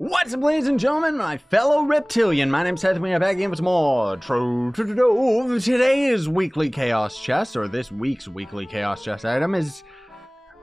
What's up, ladies and gentlemen, my fellow reptilian? My name's Scythe, we are back again with some more Trove Today's weekly Chaos Chest, or this week's weekly Chaos Chest item, is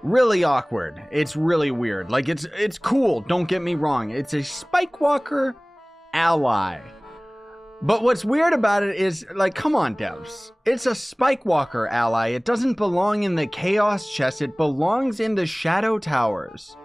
really awkward. It's really weird. Like, it's it's cool, don't get me wrong. It's a Spikewalker ally. But what's weird about it is, like, come on, devs. It's a Spikewalker ally. It doesn't belong in the Chaos Chest, it belongs in the Shadow Towers.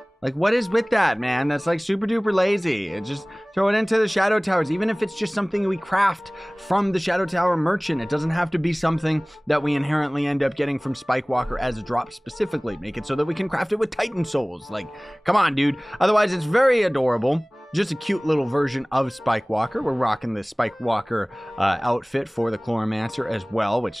Like, what is with that, man? That's like super duper lazy. Just throw it into the Shadow Towers, even if it's just something we craft from the Shadow Tower merchant. It doesn't have to be something that we inherently end up getting from Spikewalker as a drop specifically. Make it so that we can craft it with Titan Souls. Like, come on, dude. Otherwise, it's very adorable. Just a cute little version of Spikewalker. We're rocking the Spikewalker uh, outfit for the Chloromancer as well, which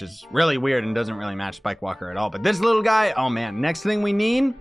is really weird and doesn't really match Spikewalker at all. But this little guy, oh man, next thing we need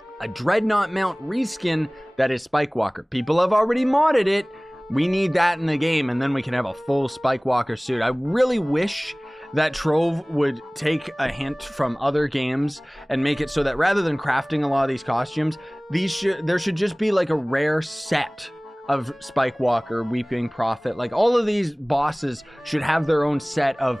a Dreadnought mount reskin that is Spikewalker. People have already modded it. We need that in the game, and then we can have a full Spikewalker suit. I really wish that Trove would take a hint from other games and make it so that rather than crafting a lot of these costumes, these there should just be like a rare set of Spikewalker, Weeping Prophet. Like all of these bosses should have their own set of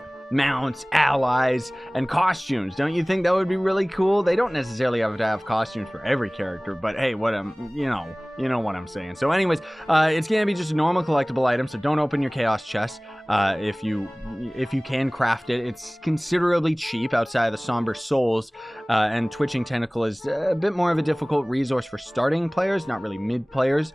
mounts, allies, and costumes. Don't you think that would be really cool? They don't necessarily have to have costumes for every character, but hey, what I'm, you know, you know what I'm saying. So, anyways, uh, it's gonna be just a normal collectible item. So don't open your chaos chest uh, if you if you can craft it. It's considerably cheap outside of the somber souls, uh, and twitching tentacle is a bit more of a difficult resource for starting players, not really mid players.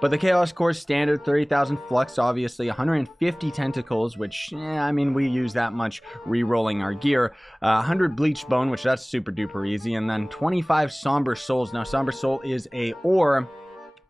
But the chaos core standard 30,000 flux, obviously 150 tentacles, which yeah, I mean we use that much re-rolling our gear. 100 bleach bone, which that's super duper easy, and then 25 somber souls. Now somber soul is a ore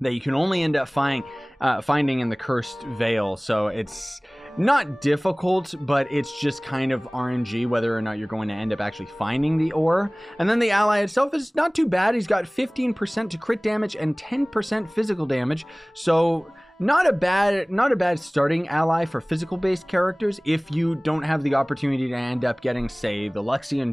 that you can only end up find, uh, finding in the Cursed Vale. So it's not difficult, but it's just kind of RNG whether or not you're going to end up actually finding the ore. And then the ally itself is not too bad. He's got 15% to crit damage and 10% physical damage. So not a bad not a bad starting ally for physical based characters if you don't have the opportunity to end up getting say the Luxion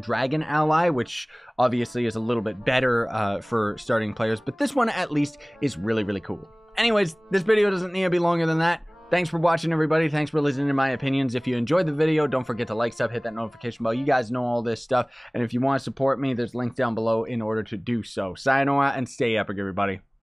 Dragon ally which obviously is a little bit better uh, for starting players but this one at least is really really cool anyways this video doesn't need to be longer than that Thanks for watching, everybody. Thanks for listening to my opinions. If you enjoyed the video, don't forget to like, sub, hit that notification bell. You guys know all this stuff. And if you want to support me, there's links down below in order to do so. Sayonara and stay epic, everybody.